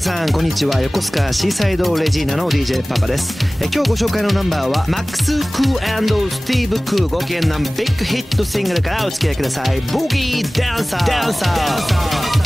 さんこんにちは。横須賀シーサイドレジーナの DJ パパです。え今日ご紹介のナンバーはマックス・クースティーブ・クー。ご機嫌なビッグヒットシングルからお付き合いください。ボギーダンサーダンサー